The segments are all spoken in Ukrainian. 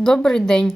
Добрий день.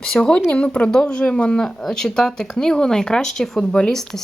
Сьогодні ми продовжуємо читати книгу Найкращі футболісти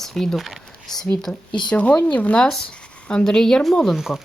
світу. І сьогодні в нас Андрій Ярмоленко.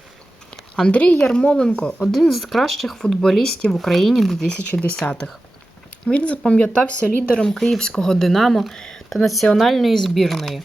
Андрій Ярмоленко один з кращих футболістів в Україні 2010-х. Він запам'ятався лідером київського Динамо та національної збірної.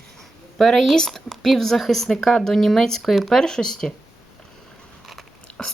Переїзд півзахисника до німецької першості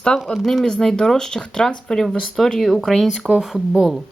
став одним із найдорожчих трансферів в історії українського футболу.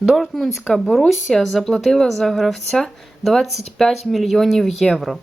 Дортмундська Борусія заплатила за гравця 25 мільйонів євро.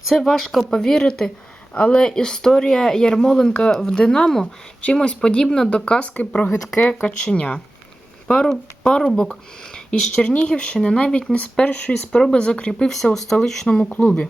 Це важко повірити, але історія Ярмоленка в Динамо чимось подібна до казки про гидке каченя. Пару, парубок із Чернігівщини навіть не з першої спроби закріпився у столичному клубі.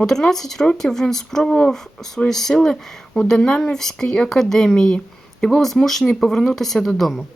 У 13 років він спробував свої сили у Динамівській академії і був змушений повернутися додому.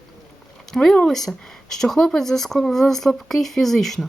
Виявилося, що хлопець заслабкий фізично.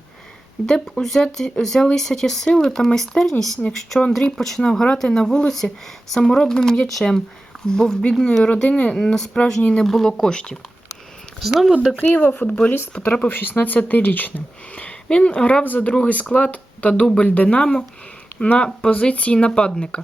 Де б взялися ті сили та майстерність, якщо Андрій починав грати на вулиці саморобним м'ячем, бо в бідної родини на не було коштів. Знову до Києва футболіст потрапив 16-річним. Він грав за другий склад та дубль Динамо на позиції нападника.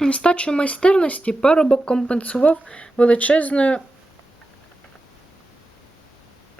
Нестачу майстерності парубок компенсував величезною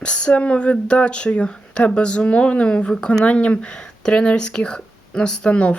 самовіддачею та безумовним виконанням тренерських настанов.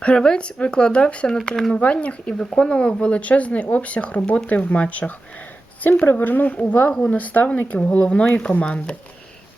Гравець викладався на тренуваннях і виконував величезний обсяг роботи в матчах. З цим привернув увагу наставників головної команди.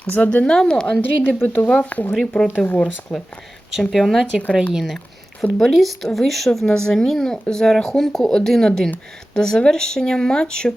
За Динамо Андрій дебютував у грі проти Ворскли в чемпіонаті країни. Футболіст вийшов на заміну за рахунку 1-1. До завершення матчу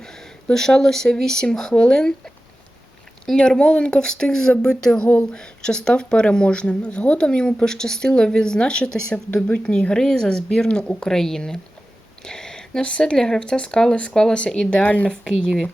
лишалося 8 хвилин. Ярмоленко встиг забити гол, що став переможним. Згодом йому пощастило відзначитися в дебютній грі за збірну України. Не все для гравця скали склалося ідеально в Києві.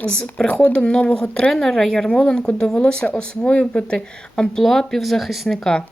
З приходом нового тренера Ярмоленку довелося освоювати амплуа півзахисника.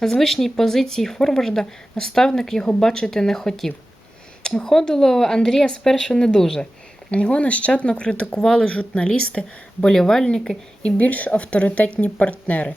На звичній позиції форварда наставник його бачити не хотів. Виходило Андрія спершу не дуже. Його нещадно критикували журналісти, болівальники і більш авторитетні партнери.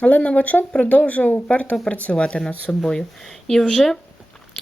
Але новачок продовжував уперто працювати над собою і вже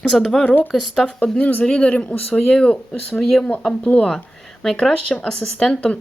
за два роки став одним з лідерів у своєму, у своєму амплуа, найкращим асистентом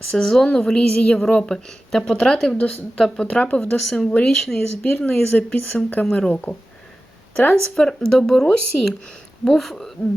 сезону в Лізі Європи та потратив до, та потрапив до символічної збірної за підсумками року. Трансфер до Борусії був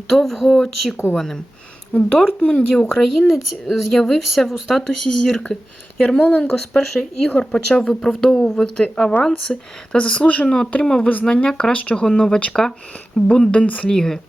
довгоочікуваним. У Дортмунді українець з'явився в статусі зірки. Ярмоленко з перших ігор почав виправдовувати аванси та заслужено отримав визнання кращого новачка Бундесліги.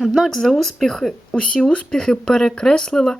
Однак за успіхи, усі успіхи перекреслила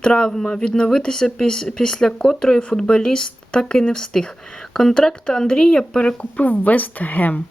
травма, відновитися піс- після котрої футболіст так і не встиг. Контракт Андрія перекупив Вест Гем.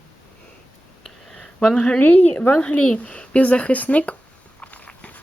В Англії, в Англії півзахисник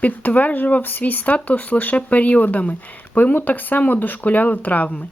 підтверджував свій статус лише періодами, бо йому так само дошкуляли травми.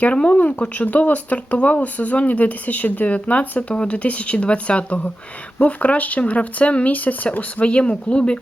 Ярмоленко чудово стартував у сезоні 2019-2020. Був кращим гравцем місяця у своєму клубі,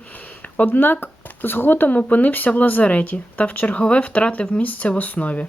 однак згодом опинився в лазареті та в чергове втратив місце в основі.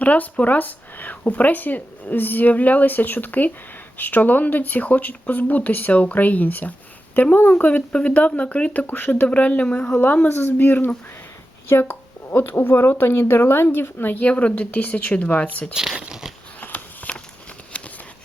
Раз по раз у пресі з'являлися чутки, що лондонці хочуть позбутися українця. Термоленко відповідав на критику шедевральними голами за збірну, як от у ворота Нідерландів на Євро 2020.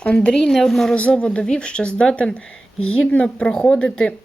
Андрій неодноразово довів, що здатен гідно проходити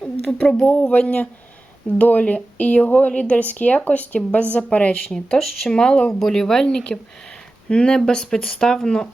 випробовування долі, і його лідерські якості беззаперечні. Тож чимало вболівальників небезпідставно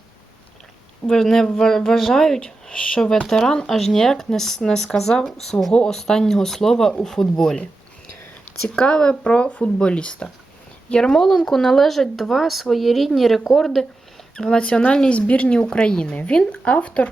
не вважають, що ветеран аж ніяк не, сказав свого останнього слова у футболі. Цікаве про футболіста. Ярмоленку належать два своєрідні рекорди в національній збірні України. Він автор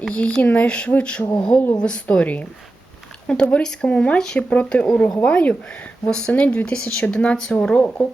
її найшвидшого голу в історії. У товариському матчі проти Уругваю восени 2011 року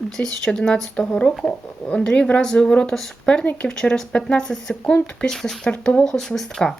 2011 року Андрій вразив ворота суперників через 15 секунд після стартового свистка.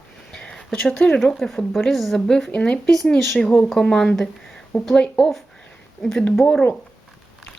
За 4 роки футболіст забив і найпізніший гол команди У плей-офф відбору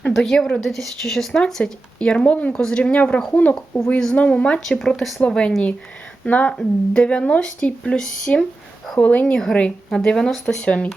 до Євро 2016 Ярмоленко зрівняв рахунок у виїзному матчі проти Словенії на 90 плюс 7 хвилині гри на 97-й.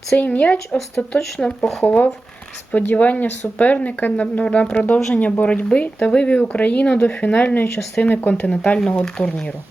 Цей м'яч остаточно поховав сподівання суперника на, на продовження боротьби та вивів Україну до фінальної частини континентального турніру.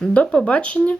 До побачення!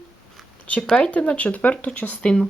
Чекайте на четверту частину.